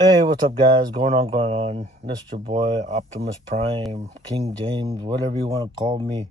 Hey, what's up, guys? Going on, going on. This your boy Optimus Prime, King James, whatever you want to call me.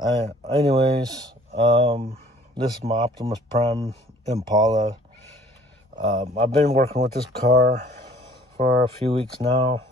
I, anyways, um, this is my Optimus Prime Impala. Um, I've been working with this car for a few weeks now.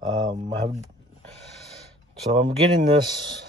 Um, I have, so I'm getting this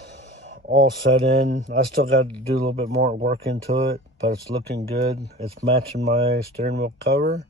all set in. I still got to do a little bit more work into it, but it's looking good. It's matching my steering wheel cover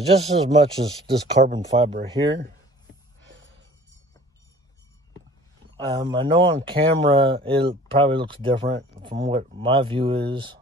just as much as this carbon fiber here. Um, I know on camera it probably looks different from what my view is.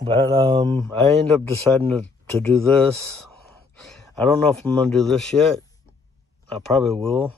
But um, I end up deciding to, to do this. I don't know if I'm going to do this yet. I probably will.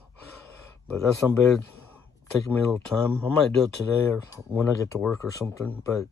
But that's not bad. Taking me a little time. I might do it today or when I get to work or something. But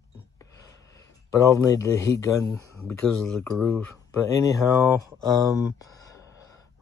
but I'll need the heat gun because of the groove. But anyhow, um,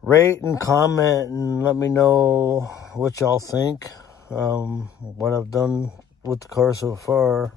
rate and comment and let me know what y'all think. Um, what I've done with the car so far.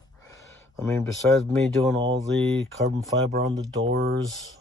I mean, besides me doing all the carbon fiber on the doors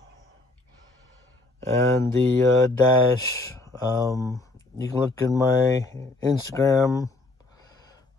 and the uh, dash, um, you can look in my Instagram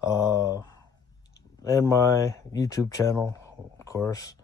uh, and my YouTube channel course.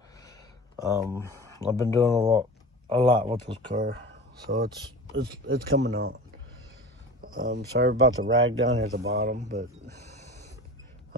Um, I've been doing a lot, a lot with this car, so it's it's it's coming out. Um, sorry about the rag down here at the bottom, but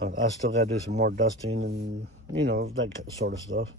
uh, I still got to do some more dusting and you know that sort of stuff.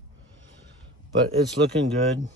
But it's looking good.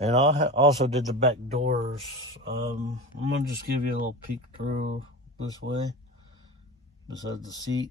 And I also did the back doors. Um, I'm gonna just give you a little peek through this way besides the seat.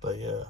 But yeah.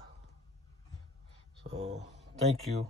So thank you.